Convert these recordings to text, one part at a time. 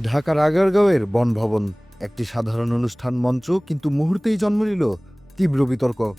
ঢাকার আগারগাঁওয়ের বনভবন, একটি সাধারণ অনুষ্ঠান মঞ্চ কিন্তু মুহূর্তেই জন্ম নিল তীব্র বিতর্ক।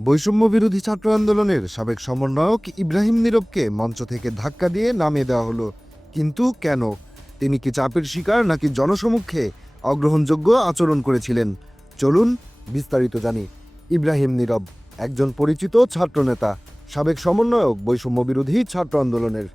বৈষম্য বিরোধী ছাত্র আন্দোলনের সাবেক সমন্বয়ক ইব্রাহিম নীরবকে মঞ্চ থেকে ধাক্কা দিয়ে নামিয়ে দেওয়া হলো। কিন্তু কেন? তিনি কি চাপের শিকার নাকি জনসমক্ষে অগ্রহণযোগ্য আচরণ করেছিলেন? চলুন বিস্তারিত জানি। ইব্রাহিম নীরব, একজন পরিচিত ছাত্রনেতা, সাবেক সমন্বয়ক বৈষম্য বিরোধী ছাত্র আন্দোলনের।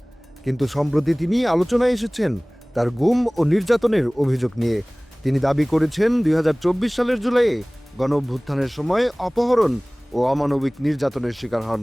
কিন্তু সম্প্রতি তিনি আলোচনায় এসেছেন তার গুম ও নির্যাতনের অভিযোগ নিয়ে। তিনি দাবি করেছেন, দুই হাজার চব্বিশ সালের জুলাইয়ে গণ অভ্যুত্থানের সময় অপহরণ ও অমানবিক নির্যাতনের শিকার হন।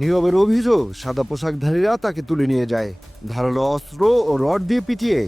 নীরবের অভিযোগ, সাদা পোশাকধারীরা তাকে তুলে নিয়ে যায়। ধারালো অস্ত্র ও রড দিয়ে পিটিয়ে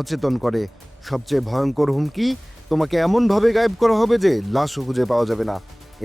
অচেতন করে। সবচেয়ে ভয়ঙ্কর হুমকি, তোমাকে এমনভাবে গায়েব করা হবে যে লাশও খুঁজে পাওয়া যাবে না।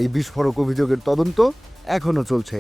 এই বিস্ফোরক অভিযোগের তদন্ত এখনও চলছে।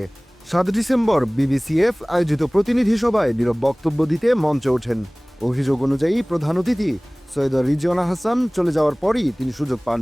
সাত ডিসেম্বর বিবিসিএফ আয়োজিত প্রতিনিধি সভায় নীরব বক্তব্য দিতে মঞ্চে ওঠেন। অভিযোগ অনুযায়ী প্রধান অতিথি সৈয়দ রিজওয়ানা হাসান চলে যাওয়ার পরই তিনি সুযোগ পান।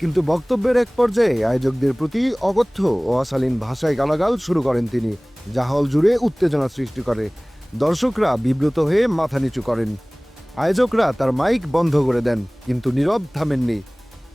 কিন্তু বক্তব্যের এক পর্যায়ে আয়োজকদের প্রতি অগথ্য ও অশালীন ভাষায় গালাগাল শুরু করেন তিনি, যা হল জুড়ে উত্তেজনা সৃষ্টি করে। দর্শকরা বিব্রত হয়ে মাথা নিচু করেন। আয়োজকরা তার মাইক বন্ধ করে দেন, কিন্তু নীরব থামেননি।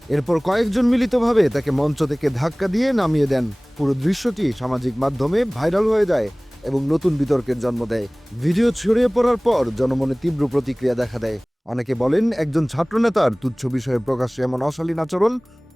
এরপর কয়েকজন মিলিতভাবে তাকে মঞ্চ থেকে ধাক্কা দিয়ে নামিয়ে দেন। পুরো দৃশ্যটি সামাজিক মাধ্যমে ভাইরাল হয়ে যায়। এবং নতুন বিতর্কের জন্ম দেয়। ভিডিও ছড়িয়ে পড়ার পর জনমনে তীব্র প্রতিক্রিয়া দেখা দেয়। অনেকে বলেন, একজন ছাত্রনেতার তুচ্ছ বিষয়ে প্রকাশ্যে এমন অশালীন আচরণ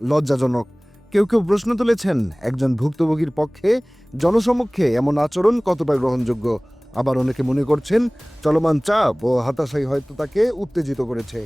লজ্জাজনক। কেউ কেউ প্রশ্ন তুলেছেন, একজন ভুক্তভোগীর পক্ষে জনসমক্ষে এমন আচরণ কতটা গ্রহণযোগ্য? আবার অনেকে মনে করছেন, চলমান চাপ ও হতাশাই হয়তো তাকে উত্তেজিত করেছে।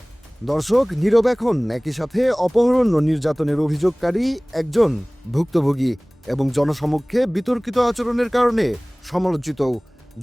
দর্শক, নীরব এখন। একই সাথে অপহরণ ও নির্যাতনের অভিযোগকারী একজন ভুক্তভোগী এবং জনসমক্ষে বিতর্কিত আচরণের কারণে সমালোচিত।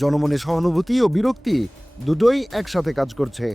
জনমনে সহানুভূতি ও বিরক্তি দুটোই একসাথে কাজ করছে।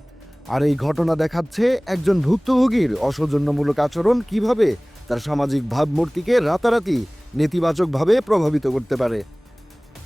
আর এই ঘটনা দেখাচ্ছে একজন ভুক্তভোগীর অসৌজন্যমূলক আচরণ কীভাবে তার সামাজিক ভাবমূর্তিকে রাতারাতি নেতিবাচকভাবে প্রভাবিত করতে পারে।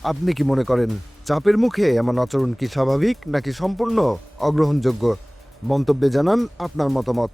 আপনি কি মনে করেন, চাপের মুখে এমন আচরণ কি স্বাভাবিক নাকি সম্পূর্ণ অগ্রহণযোগ্য? মন্তব্যে জানান আপনার মতামত।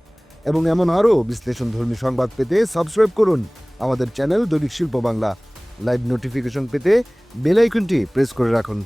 এবং এমন আরও বিশ্লেষণধর্মী সংবাদ পেতে সাবস্ক্রাইব করুন আমাদের channel Dainik Shilpa Bangla. Live notification পেতে বেল আইকনটি প্রেস করে রাখুন।